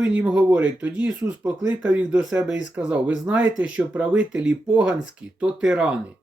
Він їм говорить, тоді Ісус покликав їх до себе і сказав: Ви знаєте, що правителі поганські то тирани,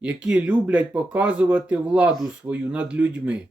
які люблять показувати владу свою над людьми.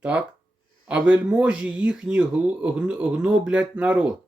Так? А вельможі їхні гноблять народ.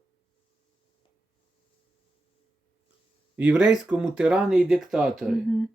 В єврейському тирани і диктатори. Мгм.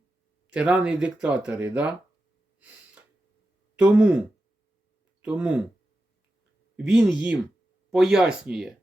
Тирани і диктатори, да? Тому, тому він їм пояснює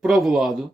про владу,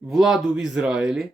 владу в Ізраїлі,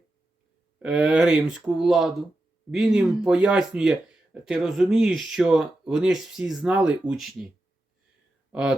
е, римську владу. Він їм пояснює, ти розумієш, що вони ж всі знали учні,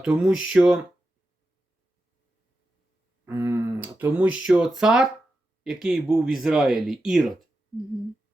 тому що, тому що цар, який був в Ізраїлі, Ірод,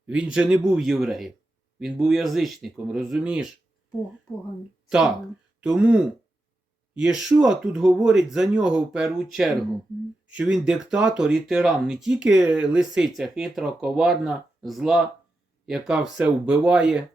він же не був євреєм, він був язичником, розумієш? По- Так. Тому Єшуа тут говорить за нього в першу чергу, що він диктатор і тиран, не тільки лисиця хитра, коварна, зла, яка все вбиває.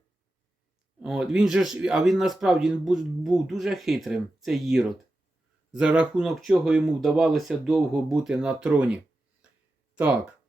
От, він же ж, а він насправді він був, був дуже хитрим, це Єрод, за рахунок чого йому вдавалося довго бути на троні. Так.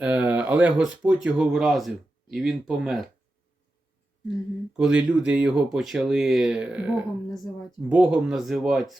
Е, але Господь його вразив, і він помер. Мгм. Коли люди його почали е, Богом називати. Богом називати.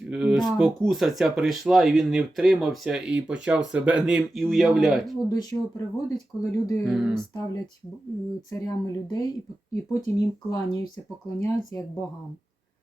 Е, Да. Спокуса ця прийшла, і він не втримався і почав себе ним і уявляти. Да, От до чого приводить, коли люди Мгм. ставлять е, царями людей і, потім їм кланяються, поклоняються як богам.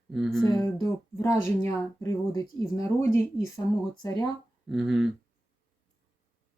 Мгм. Це до враження приводить і в народі, і самого царя Мгм.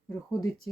приходить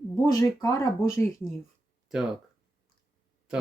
Божий кара, Божий гнів. Так.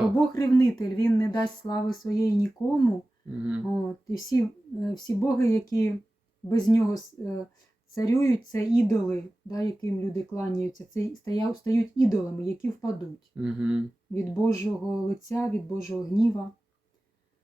Бо Бог ревнитель, він не дасть слави своєї нікому. Мгм. От, і всі, е, всі боги, які без нього е, царюють, це ідоли, да, яким люди кланяються, це стають ідолами, які впадуть Мгм. від Божого лиця, від Божого гніва.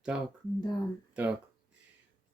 Так. Да. Так.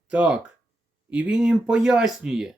Так. І він їм пояснює.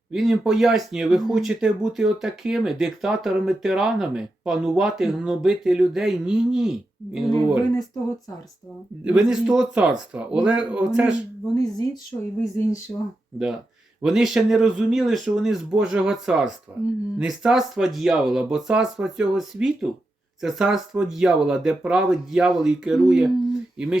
Він їм пояснює, ви хочете бути отакими диктаторами, тиранами, панувати, гнобити людей? Ні, ні. Він Ви, говорить. ви не з того царства. Ви не з того царства. Але вони, оце ж. вони з іншого і ви з іншого. Да. Вони ще не розуміли, що вони з Божого царства. Мгм. Не з царства дьявола, бо царство цього світу це царство дьявола, де править дьявол і керує. Мгм. І ми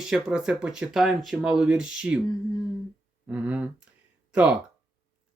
ще про це почитаємо чимало віршів. Мгм. Угу. Так.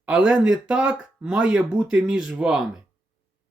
Але не так має бути між вами.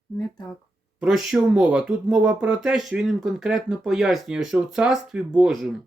Не так. Про що мова? Тут мова про те, що він їм конкретно пояснює, що в царстві Божому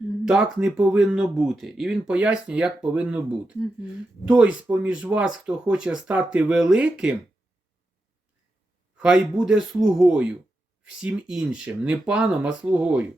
Мгм. так не повинно бути. І він пояснює, як повинно бути. Мгм. Той з-поміж вас, хто хоче стати великим, хай буде слугою всім іншим, не паном, а слугою.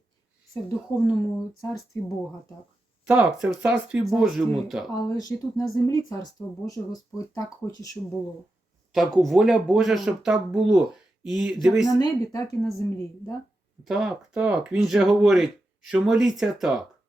Це в духовному царстві Бога, так. Так, це в царстві Божому так. Але ж і тут на землі царство Боже Господь так хоче, щоб було. Так воля Божа, Так. щоб так було. І Як дивись, на небі, так і на землі. Да? так, так. Він же говорить, що моліться так,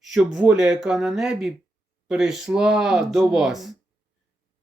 щоб воля, яка на небі, прийшла На до землі. вас.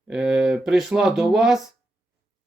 Е, прийшла до вас,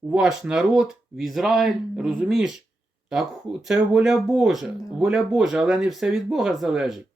у ваш народ, в Ізраїль, Мгм. розумієш? Так, це воля Божа, Да. воля Божа, але не все від Бога залежить.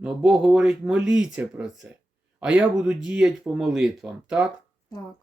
Но Бог говорить, моліться про це. А я буду діяти по молитвам, так? Так.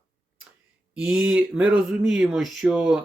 І ми розуміємо, що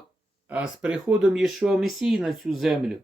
з приходом Єшуа Месії на цю землю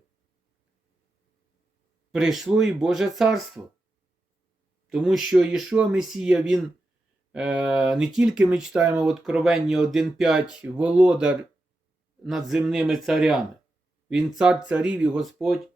прийшло і Боже Царство. Тому що Єшуа Месія, він е, не тільки ми читаємо в Откровенні 1.5 володар над земними царями, він цар царів і Господь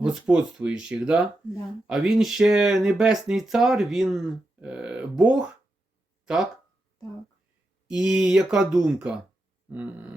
господствуючих. Да? Да. А він ще небесний цар, він е, Бог, так? Так. І яка думка?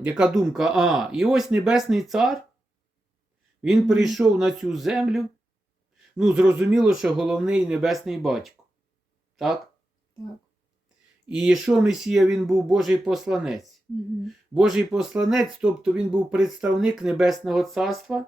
Яка думка? А, і ось Небесний Цар. Він прийшов на цю землю. Ну, зрозуміло, що головний небесний батько. Так? Так. І Єшо Месія він був Божий посланець. Угу. Божий посланець, тобто він був представник Небесного Царства.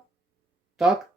Так?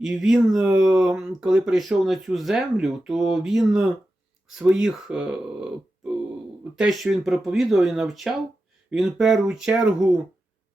І він, е, коли прийшов на цю землю, то він своїх е, те, що він проповідував і навчав, він в першу чергу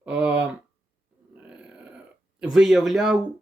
е, виявляв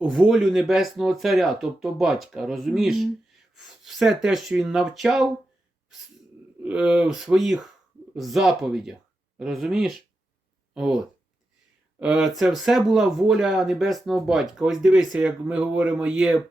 волю Небесного Царя, тобто батька. Розумієш? Все те, що він навчав в своїх заповідях. Розумієш? От. Е, Це все була воля Небесного Батька. Ось дивися, як ми говоримо, є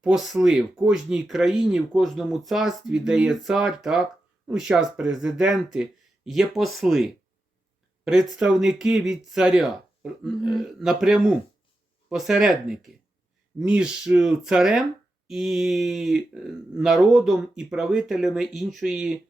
посли в кожній країні, в кожному царстві, де є цар, так? Ну, зараз президенти, є посли, представники від царя е, напряму, посередники між е, царем і народом, і правителями іншої,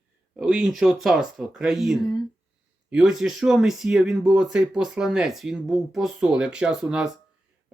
іншого царства, країни. І ось ішов Месія, він був оцей посланець, він був посол. Як зараз у нас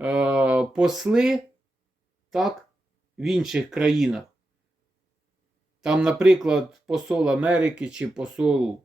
е, посли, так, в інших країнах. Там, наприклад, посол Америки чи посол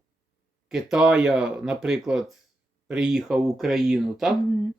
Китая, наприклад, приїхав в Україну, так? Мгм.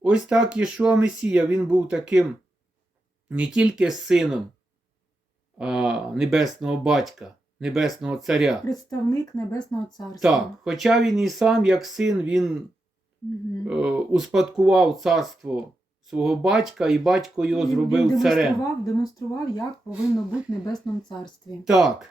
Ось так Єшуа Месія, він був таким не тільки сином а, Небесного Батька, Небесного Царя. Представник Небесного Царства. Так, хоча він і сам, як син, він Мгм. е, успадкував царство свого батька, і батько його Він- зробив він царем. демонстрував, демонстрував, як повинно бути в Небесному Царстві. Так,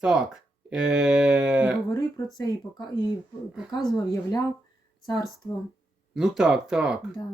так. І Е, говорив про це і, пока, і показував, являв царство. ну так, так. Да.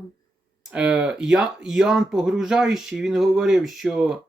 Е, Я, Іоанн Погружаючий, він говорив, що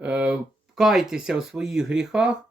е, кайтеся в своїх гріхах,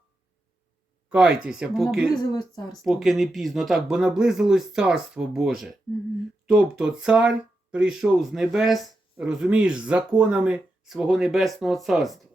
кайтеся, Бо поки, наблизилось царство. поки не пізно, так, бо наблизилось царство Боже. Мгм. Тобто цар прийшов з небес, розумієш, з законами свого небесного царства.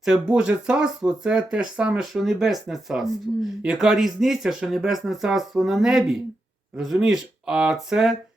Це Боже царство, це те ж саме, що Небесне царство. Мгм. Яка різниця, що Небесне царство на небі, Мгм. розумієш, а це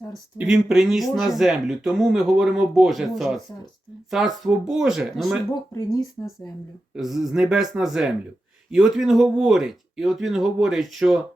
Царство він приніс Боже, на землю. Тому ми говоримо Боже, Боже царство. царство. Царство Боже Те, ну, що ми, Бог приніс на землю. з, з небес на землю. І от він говорить, і от він говорить, що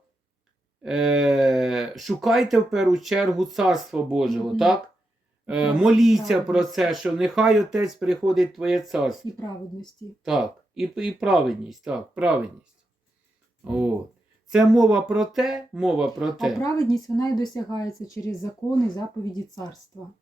е, шукайте в першу чергу царство Божого, Мгм. так? Е, моліться про це, що нехай Отець приходить Твоє царство. І праведності. Так, і, і праведність, так, праведність. От. Це мова про те, мова про А те. праведність вона і досягається через закони, заповіді царства.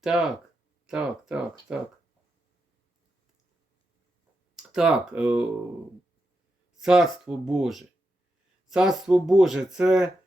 Так, так, так, так. Так, е, царство Боже. Царство Боже це,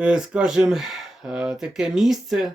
е, скажімо, е, таке місце,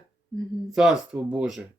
царство Боже.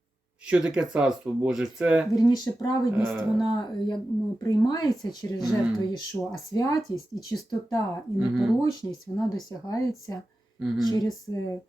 Що таке царство Боже? Це Вірніше, праведність Е. вона е, як, ну, приймається через жертву Єшо, а святість і чистота, і непорочність вона досягається через е,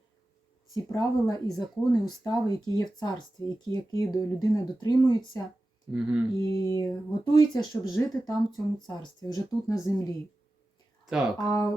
ці правила і закони, устави, які є в царстві, які, які людина дотримується і готується, щоб жити там в цьому царстві, вже тут на землі. Так, А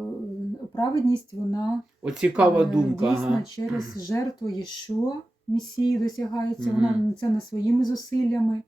праведність вона от цікава е, думка. дійсно Ага. через жертву Єшо Месії досягається. Мгм. Вона це не своїми зусиллями.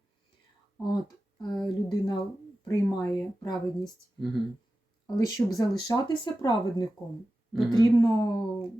От е, людина приймає праведність. Мгм. Але щоб залишатися праведником, потрібно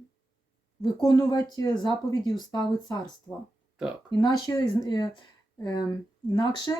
виконувати заповіді устави царства. Так. Іначе, е, е, інакше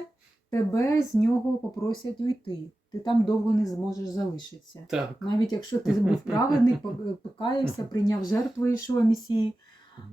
тебе з нього попросять уйти. Ти там довго не зможеш залишитися. Так. Навіть якщо ти був праведний, по- покаявся, прийняв жертву Ішуа Месії,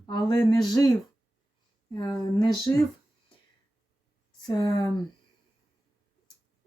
але не жив, е, не жив це,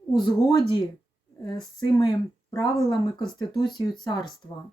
у згоді е, з цими правилами Конституцією царства.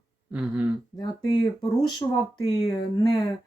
Да, Ти порушував, ти не,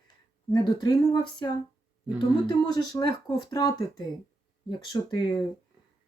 не дотримувався, і тому ти можеш легко втратити, якщо ти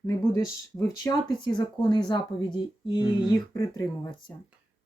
не будеш вивчати ці закони і заповіді і Мгм. їх притримуватися.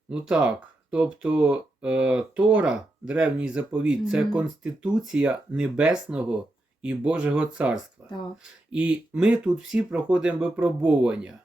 Ну так. Тобто е, Тора, древній заповіт, це Мгм. конституція небесного і Божого царства. Так. І ми тут всі проходимо випробовування.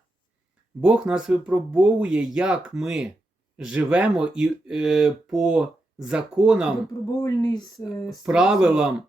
Бог нас випробовує, як ми живемо і е, по законам, е, правилам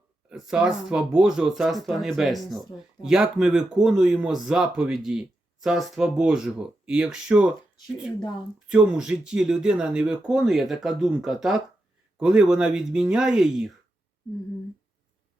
Царства Божого, Царства Небесного. срок, так. Як ми виконуємо заповіді Царства Божого. І якщо да. в цьому житті людина не виконує, така думка, так? Коли вона відміняє їх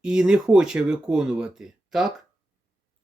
і не хоче виконувати, так?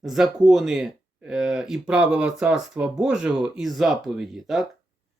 Закони е, і правила Царства Божого і заповіді, так?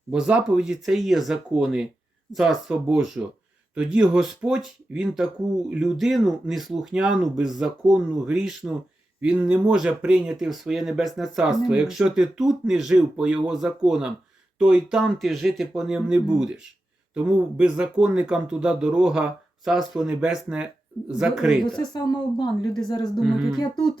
Бо заповіді це і є закони Царства Божого. тоді Господь, він таку людину неслухняну, беззаконну, грішну, він не може прийняти в своє небесне царство. Не Якщо ти тут не жив по його законам, то і там ти жити по ним не будеш. Тому беззаконникам туди дорога царство небесне закрита. Бо це самообман. Люди зараз думають, як я тут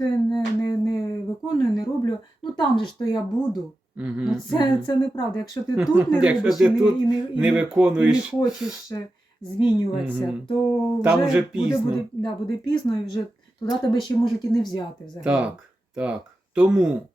е, не, не, не виконую, не роблю, ну там же ж то я буду. Ну це, це неправда. Якщо ти тут не робиш і не, не, і не не, і не виконуєш. хочеш е, змінюватися, то Там вже, буде, буде, да, буде пізно і вже туди тебе ще можуть і не взяти взагалі. Так, так. Тому,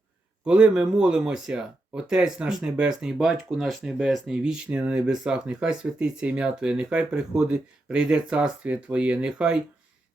коли ми молимося, Отець наш Небесний, Батько наш Небесний, вічний на небесах, нехай святиться ім'я Твоє, нехай приходить, прийде царствіє Твоє, нехай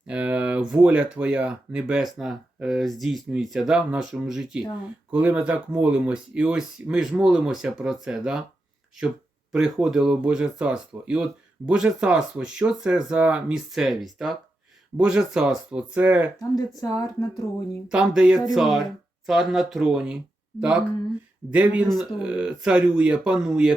е, воля Твоя небесна е, здійснюється да, в нашому житті. Так. Коли ми так молимось, і ось ми ж молимося про це, да, щоб приходило Боже Царство. І от Боже Царство, що це за місцевість? так? Боже Царство це Там, де цар на троні. там, де є царює. цар, цар на троні, так? Мгм. де він Престолі. е, царює, панує,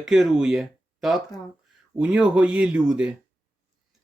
керує. Так? Так, У нього є люди,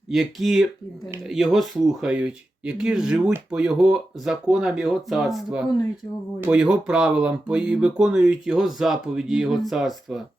які піддані. його слухають, які Мгм. живуть по його законам його Да, царства, виконують його волю. по його правилам, по і Мгм. виконують його заповіді, його Мгм. царства.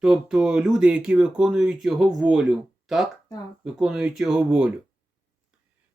Тобто люди, які виконують його волю, так? Так. виконують його волю.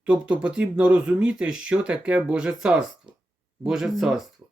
Тобто потрібно розуміти, що таке Боже царство. Боже Мгм. царство.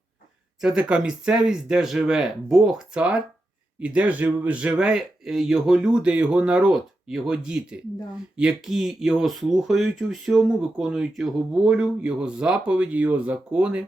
Це така місцевість, де живе Бог, цар, і де живе е, його люди, його народ, його діти, Да. які його слухають у всьому, виконують його волю, його заповіді, його закони.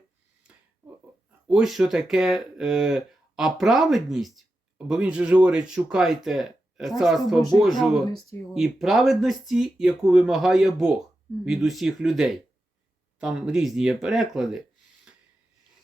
Ось що таке. е, А праведність, бо він же говорить, шукайте е, царство Божого і праведності, яку вимагає Бог. Від усіх людей. Там різні є переклади.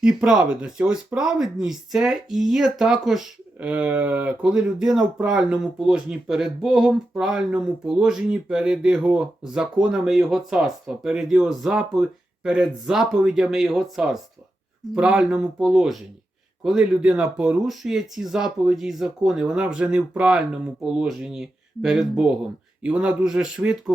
І праведності. Ось праведність це і є також, е, коли людина в правильному положенні перед Богом, в правильному положенні перед Його законами Його царства, перед Його запов... перед заповідями Його царства в правильному положенні. Коли людина порушує ці заповіді і закони, вона вже не в правильному положенні перед. Богом. І вона дуже швидко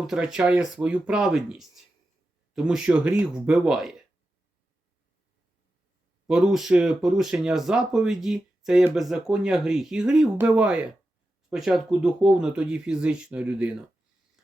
втрачає свою праведність, тому що гріх вбиває. Порушення заповіді це є беззаконня гріх. І гріх вбиває спочатку духовно, тоді фізично людину.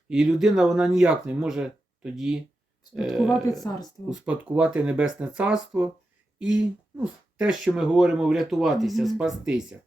І людина вона ніяк не може тоді Спадкувати е, царство. успадкувати Небесне Царство і ну, те, що ми говоримо, врятуватися, Мгм. спастися.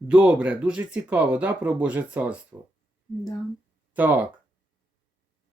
Добре, дуже цікаво, да, про Боже Царство. Да. Так.